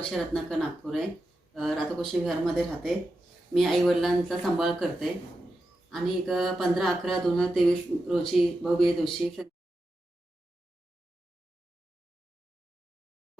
वर्षा रत्नाकर नागपूर आहे. अ, राधाकृष्ण विहारमध्ये राहते. मी आईवडिलांचा सांभाळ करते. आणि एक पंधरा अकरा दोन हजार तेवीस रोजी भव्य दिवशी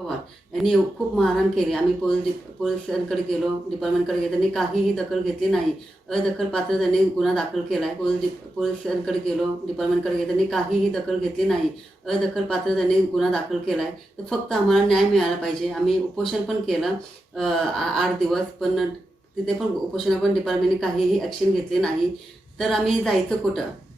पवार. यांनी खूप मारहाण केली. आम्ही पोलीस डि पोलिसांकडे गेलो डिपार्टमेंटकडे गेलो. त्यांनी काहीही दखल घेतली नाही. अदखल पात्र त्यांनी गुन्हा दाखल केला आहे पोलीस डि पोलिसांकडे गेलो डिपार्टमेंटकडे गेलो. त्यांनी काहीही दखल घेतली नाही. अदखल पात्र त्यांनी गुन्हा दाखल केला आहे तर फक्त आम्हाला न्याय मिळाला पाहिजे. आम्ही उपोषण पण केलं आ- आठ दिवस. पण तिथे पण उपोषण पण डिपार्टमेंटने काहीही ॲक्शन घेतली नाही. तर आम्ही जायचं कुठं?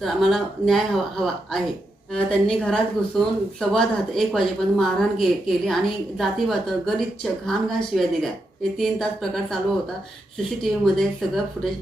तर आम्हाला न्याय हवा हवा आहे. त्यांनी घरात घुसून सव्वा दहा एक वाजेपर्यंत मारहाण के केली आणि जातीवात गलिच्छ घाण घाण शिव्या दिल्या. हे तीन तास प्रकार चालू होता. सी सी टी व्हीमध्ये सगळं फुटेज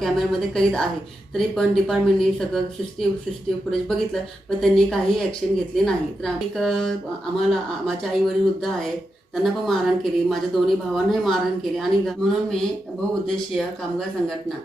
कॅमेऱ्यामध्ये कैद आहे. तरी पण डिपार्टमेंटने सगळं C C T V C C T V footage बघितलं पण त्यांनी काही ॲक्शन घेतली नाही. तर आम्ही एक, आम्हाला माझ्या आईवडील वृद्ध आहेत. त्यांना पण मारहाण केली. माझ्या दोन्ही भावांनाही मारहाण केली. आणि म्हणून मी बहुउद्देशीय कामगार संघटना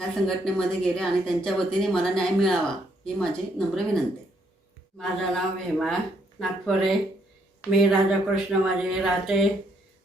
या संघटनेमध्ये गेले आणि त्यांच्या वतीने मला न्याय मिळावा ही माझी नम्र विनंती आहे. माझं नाव हेमा नागपूर आहे मी राधाकृष्ण माझे राहते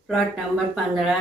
प्लॉट नंबर पंधरा.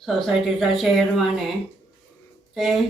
सोसायटीचा चेअरमन आहे. ते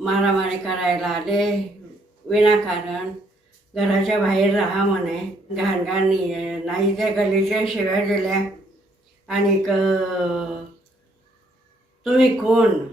मारामारी करायला आले. विनाकारण घराच्या बाहेर राहा म्हणे. घाण घाण नाही नाही त्या गलीच्या शिव्या दिल्या. आणि क- तुम्ही कोण?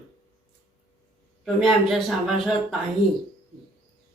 तुम्ही आमच्या सभासद नाही.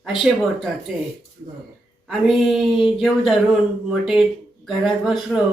असे बोलतात ते. आम्ही जीव धरून मोठे घरात बसलो.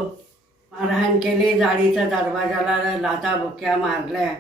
मारहाण केली जाळीचा दरवाजाला लाथा बुक्या मारल्या.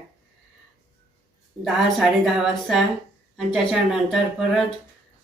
दहा साडेदहा वाजता आणि त्याच्यानंतर परत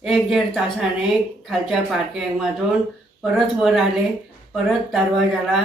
एक दीड तासाने खालच्या पार्किंगमधून परत वर आले. परत दरवाजाला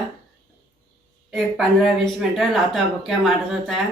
एक पंधरा वीस मिनटं लाथा बुक्या मारत होता.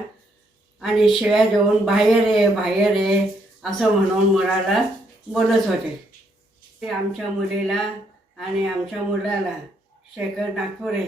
आणि शिव्या देऊन बाहेर ये बाहेर ये असं म्हणून मुलाला बोलत होते. ते आमच्या मुलीला आणि आमच्या मुलाला शेखर नागपुरे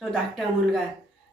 तो धाकटा मुलगा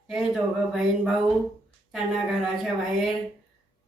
हे दोघं बहीण भाऊ त्यांना घराच्या बाहेर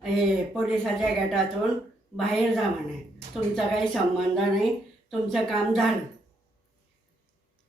हे पोलिसाच्या गटातून बाहेर जा म्हणे. तुमचा काही संबंध नाही तुमचं काम झालं.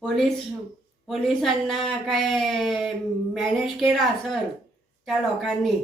पोलीस पोलिसांना काय मॅनेज केलं असेल त्या लोकांनी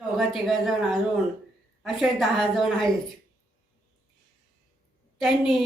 दोघं तिघं जण अजून असे दहा जण आहेत. त्यांनी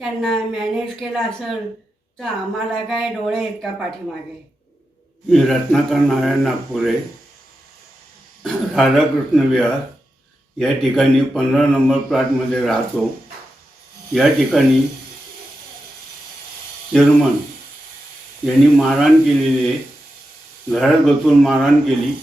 त्यांना मॅनेज केला असेल तर आम्हाला काय डोळे आहेत का पाठीमागे? मी रत्नाकर नारायण नागपुरे राधाकृष्ण विहार या ठिकाणी पंधरा नंबर प्लॉटमध्ये राहतो. या ठिकाणी चेअरमन यांनी मारहाण केलेली आहे. घरात बसून मारहाण केली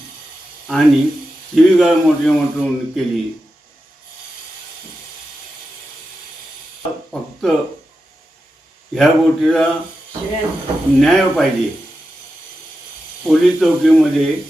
आणि शिवीगाळ मोठी मोठी केली. फक्त ह्या गोष्टीला न्याय पाहिजे. पोलीस चौकीमध्ये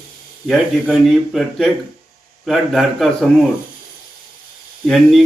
या ठिकाणी प्रत्येक प्लॅटधारकासमोर यांनी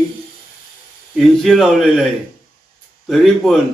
ऐंशी लावलेलं आहे. तरी पण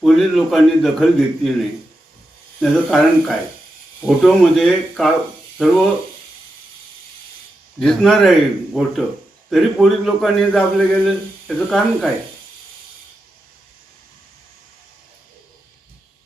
पोलीस लोकांनी दखल घेतली नाही. त्याचं कारण काय? फोटोमध्ये का सर्व दिसणार आहे गोष्ट. तरी पोलीस लोकांनी दाबलं गेलं. त्याचं कारण काय?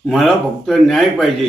मला फक्त न्याय पाहिजे.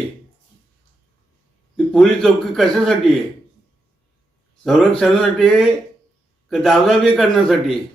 ही पोलीस चौकी कशासाठी आहे? संरक्षणासाठी आहे का दाबदाबी करण्यासाठी? आहे?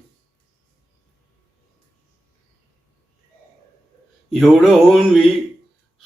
एवढं होऊन मी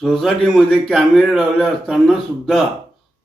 सोसायटीमध्ये कॅमेरे लावले असताना सुद्धा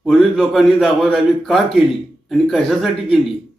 पोलीस लोकांनी दाबादाबी का केली आणि कशासाठी केली?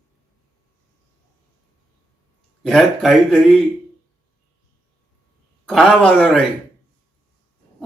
ह्यात काहीतरी काळा बाजार आहे.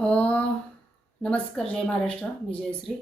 नमस्कार जय महाराष्ट्र. मी जयश्री.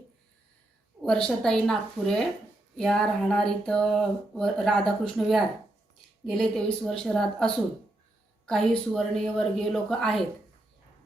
वर्षताई नागपुरे या राहणार इथं व राधाकृष्ण विहार. गेले तेवीस वर्ष राहत असून काही सुवर्णीयवर्गीय लोक आहेत.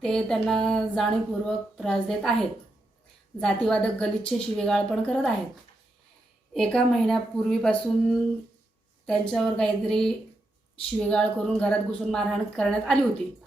ते त्यांना जाणीवपूर्वक त्रास देत आहेत. जातीवादक गलिच्छ शिवेगाळ पण करत आहेत. एका महिन्यापूर्वीपासून त्यांच्यावर काहीतरी शिवेगाळ करून घरात घुसून मारहाण करण्यात आली होती.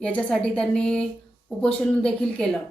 याच्यासाठी त्यांनी उपोषण देखील केलं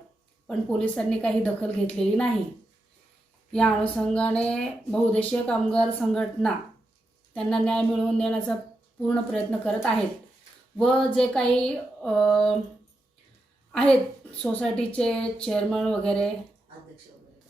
पण पोलिसांनी काही दखल घेतलेली नाही. या अनुषंगाने बहुदेशीय कामगार संघटना त्यांना न्याय मिळवून देण्याचा पूर्ण प्रयत्न करत आहेत व जे काही आहेत सोसायटीचे चेअरमन वगैरे.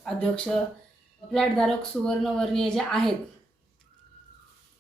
अध्यक्ष फ्लॅटधारक सुवर्णवर्णीय जे आहेत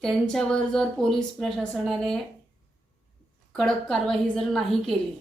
त्यांच्यावर जर पोलीस प्रशासनाने कडक कारवाई जर नाही केली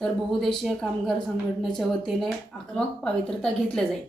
तर बहुदेशीय कामगार संघटनेच्या वतीने आक्रमक पावित्र्यता घेतल्या जाईल.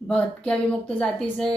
भटक्या विमुक्त जातीचे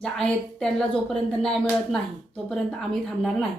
जे आहेत त्यांना जोपर्यंत न्याय मिळत नाही तोपर्यंत आम्ही थांबणार नाही.